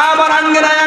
কাবার আঙ্গিনা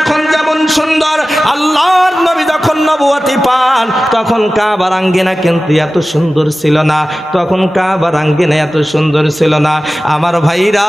তখন কাবার আঙ্গিনা কিন্তু এত সুন্দর ছিল না, তখন কাবার আঙ্গিনা এত সুন্দর ছিল না। আমার ভাইরা,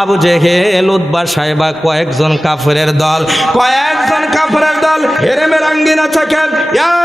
আবু জেহেল উদ্বা সাহেবা কয়েকজন কাফেরের দল, কয়েকজন কাফেরের দল হেরেমের আঙ্গিনা থেকে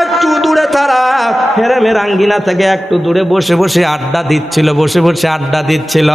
একটু দূরে তারা, হেরেমের আঙ্গিনা থেকে একটু দূরে বসে বসে আড্ডা দিচ্ছিল, বসে বসে আড্ডা দিচ্ছিল।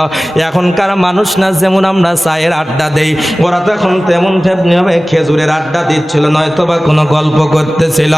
এখনকার মানুষ না যেমন আমরা চায়ের আড্ডা দেই, ওরা তো এখন তেমন তেমনি হবে, খেজুরের আড্ডা দিচ্ছিল নয়তো বা কোনো গল্প করতেছিল।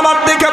আমার দিকে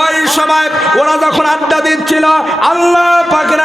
ওই সময় ওরা যখন আড্ডা দিচ্ছিল, আল্লাহ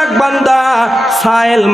এক বান্দা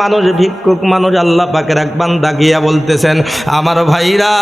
মানুষ, ভিক্ষুক মানুষ, আল্লাহ এক বান্দা গিয়া বলতেছেন, আমার ভাইরা,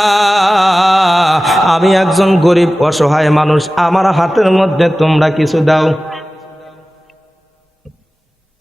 আমি একজন গরিব অসহায় মানুষ, আমার হাতের মধ্যে তোমরা কিছু দাও।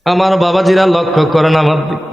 আমার বাবাজিরা লক্ষ্য করেন আমার দিকে।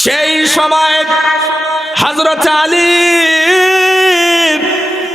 সেই সময় হজরত আলী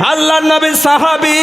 আল্লাহ নবী সাহাবি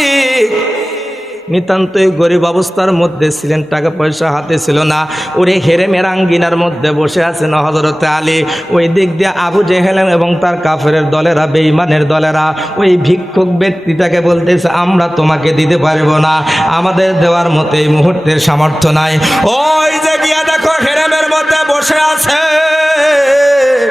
নিতান্তই গরিব অবস্থার মধ্যে ছিলেন, টাকা পয়সা হাতে ছিল না। ওরে হেরে মেরাঙ্গিনার মধ্যে বসে আছেন হজরতে আলী। ওই দিক দিয়ে আবু জেহেলেম এবং তার কাফের দলেরা বেইমানের দলেরা, ওই ভিক্ষুক ব্যক্তিটাকে বলতেছে, আমরা তোমাকে দিতে পারব না। আমাদের দেওয়ার মতো এই মুহূর্তের সামর্থ্য নাই। ওই যে গিয়া দেখো, হেরেমের মধ্যে বসে আছে।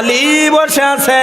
আলী বসে আছে,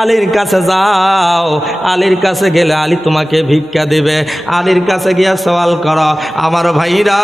আলীর কাছে যাও। আলীর কাছে গেলে আলী তোমাকে ভিক্ষা দেবে। আলীর কাছে গিয়া সওয়াল করো, আমার ভাইরা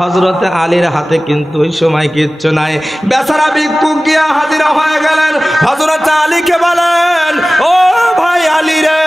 হজরতে আলীর হাতে কিন্তু ওই সময় কিচ্ছু নাই। বেচারা ভিক্ষুক গিয়া হাজিরা হয়ে গেলেন। হজরতে আলীকে বলেন, ও ভাই আলী রে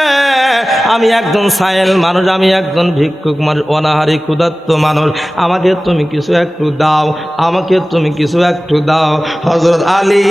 আমি একজন সায়েল মানুষ, আমি একজন ভিক্ষুক মানুষ, অনাহারি, ক্ষুধার্ত মানুষ। আমাকে তুমি কিছু একটু দাও, আমাকে তুমি কিছু একটু দাও। হজরত আলী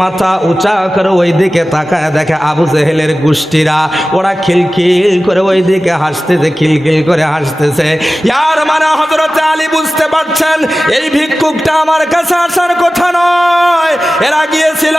মাথা উঁচা করে ওই দিকে তাকায় দেখে আবু জেহেলের গোষ্ঠীরা। ওরা খিলখিল করে ওই দিকে হাসতেছে, খিলখিল করে হাসতেছে। ইয়ার মানে হজরত আলী বুঝতে পারছেন, এই ভিক্ষুকটা আমার কাছে আসার কথা নয়। এরা গিয়েছিল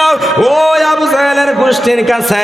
ওই আবু জেহেলের গোষ্ঠীর কাছে।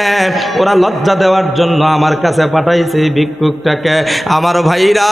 ওরা লজ্জা দেওয়ার জন্য আমার কাছে পাঠাইছে ভিক্ষুকটাকে। আমার ভাইরা,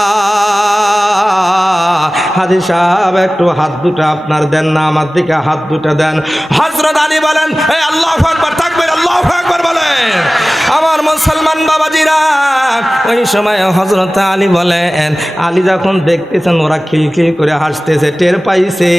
হাজি সাহেব, একটু হাত দুটো আপনার দেন না, আমার দিকে হাত দুটো দেন। হজরত আলী বলেন আল্লাহ আকবার থাকবেন আল্লাহ আকবার বলেন। আমার মুসলমান বাবাজিরা, ওই সময় হজরত আলী বলেন, আলী যখন দেখতেছেন ওরা খিলখিল করে হাসতেছে, টের পাইছে,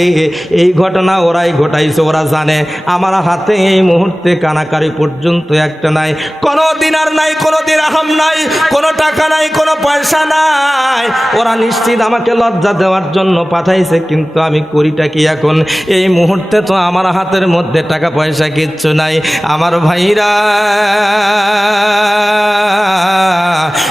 এই ঘটনা ওরাই ঘটাইছে, ওরা জানে, আমার হাতে এই মুহূর্তে কানাকারি পর্যন্ত একটা নাই, কোনো দিনার নাই, কোনো দিন দিরাহাম নাই, কোনো টাকা নাই, কোনো পয়সা নাই। ওরা নিশ্চিত আমাকে লজ্জা দেওয়ার জন্য পাঠাইছে, কিন্তু আমি করিটা কি এখন? এই মুহূর্তে তো আমার হাতের মধ্যে টাকা পয়সা কিচ্ছু নাই। আমার ভাইরা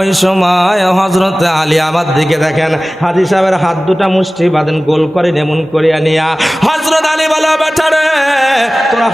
ওই সময় হজরত আলী আমার দিকে দেখেন, হাজি সাহেবের হাত দুটা মুষ্টি বাঁধেন গোল করে এমন করিয়া নিয়া। হজরত আলী বলা বেটারে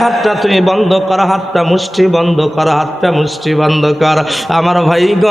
হাতটা তুমি বন্ধ কর, হাতটা মুষ্টি বন্ধ কর, হাতটা মুষ্টি বন্ধ কর। আমার ভাই গ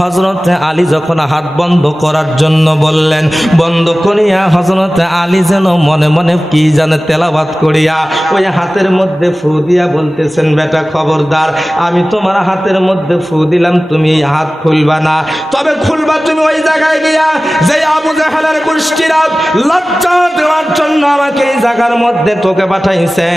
হজরত আলী যখন হাত বন্ধ করার জন্য বললেন, বন্ধ করিয়া হজরত আলী যেন মনে মনে কি জানে তেলাবাত করিয়া ওই হাতের মধ্যে ফু দিয়া বলতেছেন, বেটা খবরদার, আমি তোমার হাতের মধ্যে ফু দিলাম, তুমি হাত খুলবা না। তবে খুলবা তুমি ওই জায়গায় গিয়া যে আবু জাহালের গোষ্ঠীরা লজ্জা দেওয়ার জন্য আমাকে এই জায়গার মধ্যে তোকে পাঠাইছে,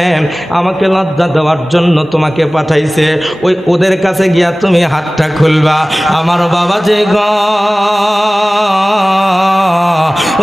আমাকে লজ্জা দেওয়ার জন্য তোমাকে পাঠাইছে। ওই ওদের কাছে গিয়া তুমি হাতটা খুলবা। আমার বাবা যে গ,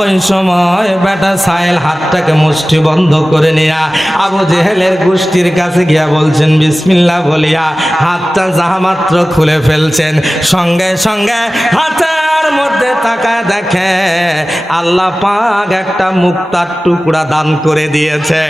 ওই সময় বেটা সাইল হাতটাকে মুষ্টি বন্ধ করে নেয়া আবু জেহেলের গোষ্ঠীর কাছে গিয়া বলছেন বিসমিল্লা বলিয়া, হাতটা যাহা মাত্র খুলে ফেলছেন, সঙ্গে সঙ্গে মধ্যে তাকায় দেখে আল্লাহ পাক একটা মুক্তার টুকরা দান করে দিয়েছে।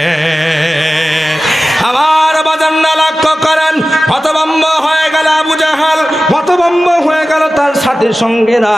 আমার বাজান্না লক্ষ্য করেন, হতভম্ব হয়ে গেল আবু জাহাল। হতভম্ব হয়ে গেল তার সাথে সঙ্গেরা।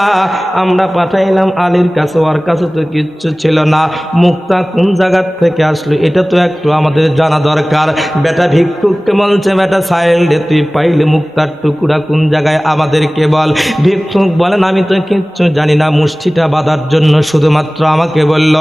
আমরা পাঠাইলাম আলীর কাছে ওর কাছে তো কিচ্ছু ছিল না। মুক্তা কোন জায়গার থেকে আসলো এটা তো একটু আমাদের জানা দরকার। বেটা ভিক্ষুককে বলছে বেটা সাইল্ডে তুই পাইলে মুক্তার টুকুরা কোন জায়গায় আমাদেরকে বল? ভিক্ষুক বলেন আমি তো কিচ্ছু জানি না মুষ্টিটা বাঁধার জন্য শুধুমাত্র আমাকে বলল।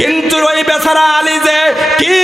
কিন্তু ওই বেচারা আলী যে কি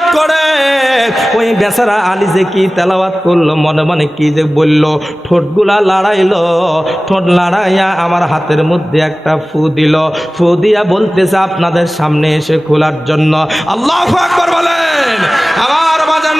তালাওয়াত করে। ওই বেচারা আলী যে কি তেলাওয়াত করল, মনে মনে কি যে বলল, ঠোঁটগুলা লাড়াইলো। ঠোঁট লড়াইয়া আমার হাতের মধ্যে একটা ফু দিল। ফু দিয়া বলতেছে, আপনাদের সামনে এসে খোলার জন্য। আল্লাহ বলেন। আমার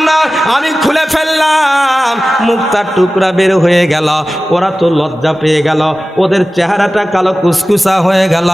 না, আমি খুলে ফেললাম। মুক্তার টুকরা বের হয়ে গেল, ওরা তো লজ্জা পেয়ে গেল, ওদের চেহারাটা কালো কুসকুসা হয়ে গেল।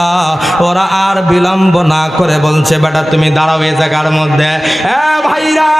ওরা আর বিলম্ব না করে বলছে, বেটা, তুমি দাঁড়াও এই জায়গার মধ্যে। হ্যাঁ ভাইরা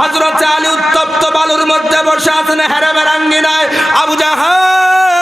হজরত আলী উত্তপ্ত বালুর মধ্যে বসে আছেন, হেরে বেরাঙ্গিনায় আবু জাহাল।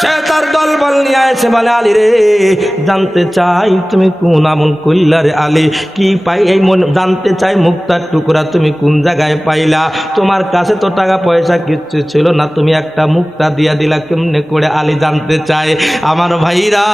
সে তার দল বল নিয়ে এসে বলে, আলী রে, জানতে চাই তুমি কোন আমল করলা রে আলী? কি পাই এই মন? জানতে চাই মুক্তার টুকরা তুমি কোন জায়গায় পাইলা? তোমার কাছে তো টাকা পয়সা কিচ্ছু ছিল না, তুমি একটা মুক্তা দিয়া দিলা, কেমনে করে আলী জানতে চাই আমার ভাইরা,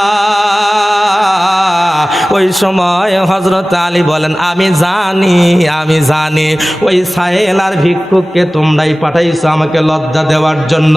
ওই সময় হজরত আলী বলেন, আমি জানি আমি জানি, ওই সাহেল আর ভিক্ষুককে তোমরাই পাঠাইছো আমাকে লজ্জা দেওয়ার জন্য।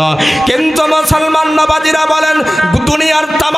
কিন্তু মুসলমান নবাজিরা বলেন, দুনিয়ার তাম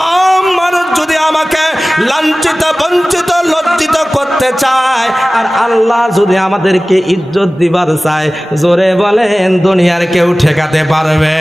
মানুষ যদি আমাকে লাঞ্ছিত, বঞ্চিত, লজ্জিত করতে চায়, আর আল্লাহ যদি আমাদেরকে ইজ্জত দিবার চায়, জোরে বলেন দুনিয়ার কেউ ঠেকাতে পারবে।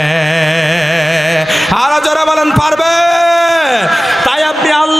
আরও জোরে বলেন, পারবে।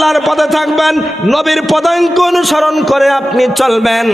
আল্লাহর পদে থাকবেন, নবীর পদাঙ্ক অনুসরণ করে আপনি চলবেন।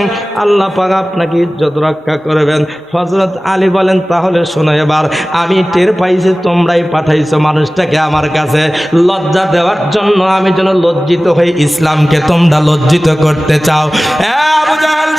আল্লাহ পাক আপনাকে ইজ্জত রক্ষা করবেন। হজরত আলী বলেন, তাহলে শোনো এবার, আমি টের পাইছি তোমরাই পাঠাইছো মানুষটাকে আমার কাছে। লজ্জা দেওয়ার জন্য আমি যেন লজ্জিত হয়ে ইসলামকে তোমরা লজ্জিত করতে চাও। হ্যাঁ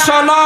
শোনো।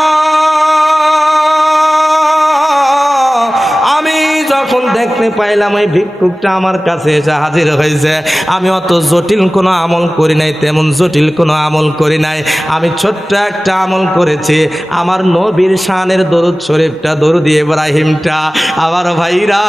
দেখতে পাইলাম ওই ভিক্ষুকটা আমার কাছে এসে হাজির হয়েছে। আমি অত জটিল কোনো আমল করি নাই, তেমন জটিল কোনো আমল করি নাই। আমি ছোট্ট একটা আমল করেছি, আমার নবীর শানের দরুদ শরীফটা, দরুদ ইব্রাহিমটা। আবার ভাইরা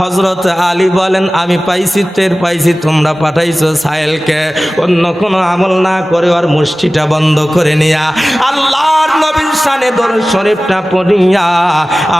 হজরত আলী বলেন, আমি পাইছি, টের পাইছি, তোমরা পাঠাইছো সাহেলকে অন্য কোনো আমল না করে আর মুষ্টিটা বন্ধ করে নিয়া, আল্লাহর নবীর শানে দরুদ শরীফটা পড়িয়া,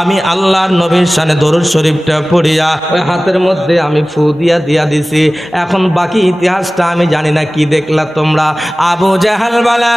আমি আল্লাহর নবীর শানে দরুদ শরীফটা পড়িয়া, ওই হাতের মধ্যে আমি ফু দিয়া দিয়া দিছি। এখন বাকি ইতিহাসটা আমি জানি না, কি দেখলা তোমরা? আবু জাহাল বালা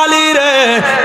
আলী রে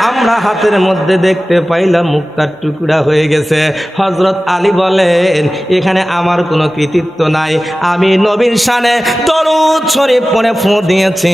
আমরা হাতের মধ্যে দেখতে পাইলাম মুক্তার টুকরা হয়ে গেছে। হজরত আলী বলেন, এখানে আমার কোনো কৃতিত্ব নাই। আমি নবীন সানে দরুদ শরীফ পরে ফোঁ দিয়েছি।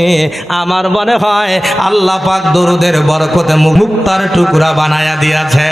আমার মনে হয় আল্লাহ পাক দরুদের বরকতে মুক্তার টুকরা বানায়া দিয়েছে।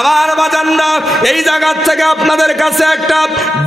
আমার বাজানরা, এই জায়গার থেকে আপনাদের কাছে একটা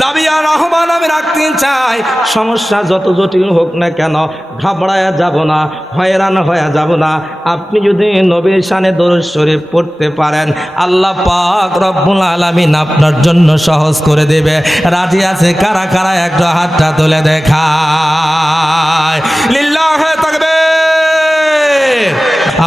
দাবি আর আহ্বান আমি রাখতে চাই। সমস্যা যত জটিল হোক না কেন, ঘাবড়ায়া যাব না, হয়রান হয়ে যাব না। আপনি যদি নবীর শানে দরুদ শরীফ পড়তে পারেন, আল্লাহ পাক রব্বুল আলামিন আপনার জন্য সহজ করে দেবে। রাজি আছে কারা কারা? একটা হাতটা তুলে দেখায়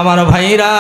আমার ভাইরা,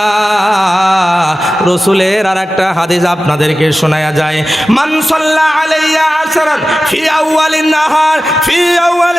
রসুলের আর একটা হাদিস আপনাদেরকে শোনায় যায়। মানসল্লা আলাইয়া আসরান ফি আউয়ালিন নাহার, ফি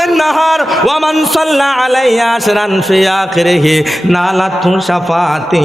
আউয়ালিন নাহার ওয়া মান সাল্লা আলাইয়া আসরান ফি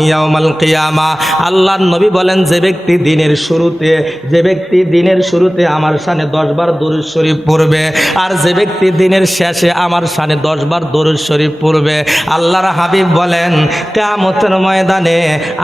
ইয়াউমাল কিয়ামা। আল্লাহর নবী বলেন, যে ব্যক্তি দিনের শুরুতে, যে ব্যক্তি দিনের শুরুতে আমার শানে 10 বার দরুদ শরীফ পড়বে, আর যে ব্যক্তি দিনের শেষে আমার শানে 10 বার দরুদ শরীফ পড়বে, আল্লাহর হাবিব বলেন, কিয়ামতের ময়দানে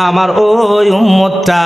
আমার ওই উম্মতটা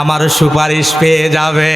আমার সুপারিশ পেয়ে যাবে।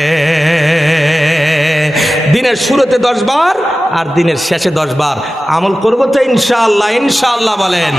দিনের শুরুতে দশ বার আর দিনের শেষে দশ বার আমল করব তো ইনশাআল্লাহ ইনশাআল্লাহ বলেন।